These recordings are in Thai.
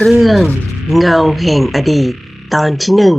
เรื่องเงาแห่งอดีตตอนที่หนึ่ง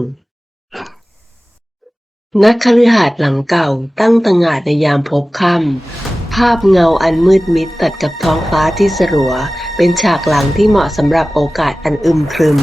นักคฤหาสน์หลังเก่าตั้งตระหง่านในยามพบค่ำภาพเงาอันมืดมิดตัดกับท้องฟ้าที่สลัว เป็นฉากหลังที่เหมาะสำหรับโอกาสอันอึมครึม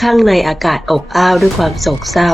ข้างในอากาศอบอ้าวด้วยความโศกเศร้า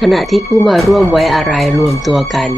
ขณะที่ผู้มาร่วมไว้อะไรรวมตัวกัน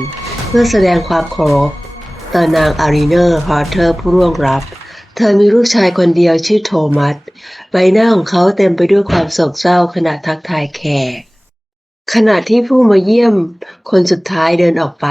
เพื่อแสดงความเคารพต่อนางอารีเนอร์ฮอร์เทอร์ผู้ร่วงรับ ธอมีลูกชายคนเดียวชื่อโทมัส ใบหน้าของเขาเต็มไปด้วยความโศกเศร้าขณะทักทายแขกขณะที่ผู้มาเยี่ยมคนสุดท้ายเดินออกไป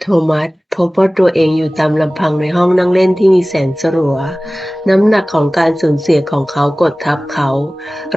โทมัสพบว่าตัวเองอยู่ตามลำพังในห้องนั่งเล่นที่มีแสงสลัว น้ำหนักของการสูญเสียของเขากดทับเขา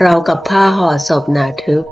เรากับผ้าห่อศพหนาทึบ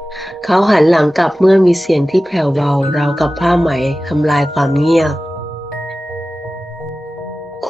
เขาหันหลังกลับเมื่อมีเสียงที่แผ่วเบา เรากับผ้าไหมทำลายความเงียบ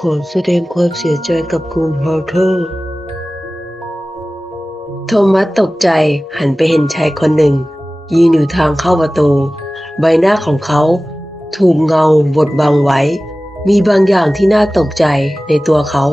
ขอแสดงความเสียใจกับคุณฮอร์เทอร์ โทมัสตกใจหันไปเห็นชายคนหนึ่ง ยืนอยู่ทางเข้าประตู ใบหน้าของเขา ถูกเงาบดบังไว้ มีบางอย่างที่น่าตกใจในตัวเขา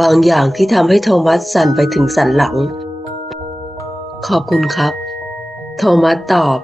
บางอย่างที่ทำให้โทมัสสั่นไปถึงสันหลัง ขอบคุณครับ โทมัสตอบ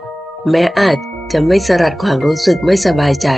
แม้อาจจะไม่สลัดความรู้สึกไม่สบายใจ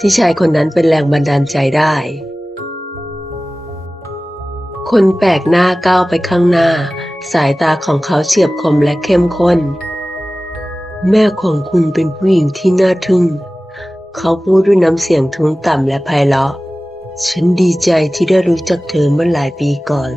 ที่ชายคนนั้นเป็นแรงบันดาลใจได้ คนแปลกหน้าก้าวไปข้างหน้า สายตาของเขาเฉียบคมและเข้มข้น แม่ของคุณเป็นผู้หญิงที่น่าทึ่ง เขาพูดด้วยน้ำเสียงทุ้มต่ำและไพเราะ ฉันดีใจที่ได้รู้จักเธอเมื่อหลายปีก่อน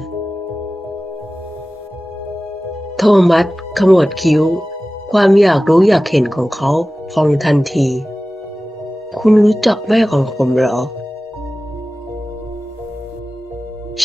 โทมัสขมวดคิ้ว ความอยากรู้อยากเห็นของเขาพองทันที คุณรู้จักแม่ของผมหรอ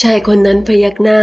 ชายคนนั้นพยักหน้า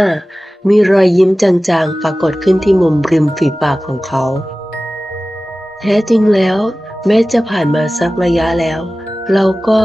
มีรอยยิ้มจางๆ ปรากฏขึ้นที่มุมริมฝีปากของเขา แท้จริงแล้ว แม้จะผ่านมาสักระยะแล้ว เราก็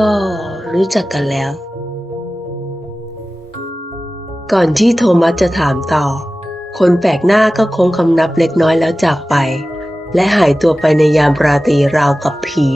รู้จักกันแล้ว ก่อนที่โทมัสจะถามต่อ คนแปลกหน้าก็คงคำนับเล็กน้อยแล้วจากไป และหายตัวไปในยามราตรีราวกับผี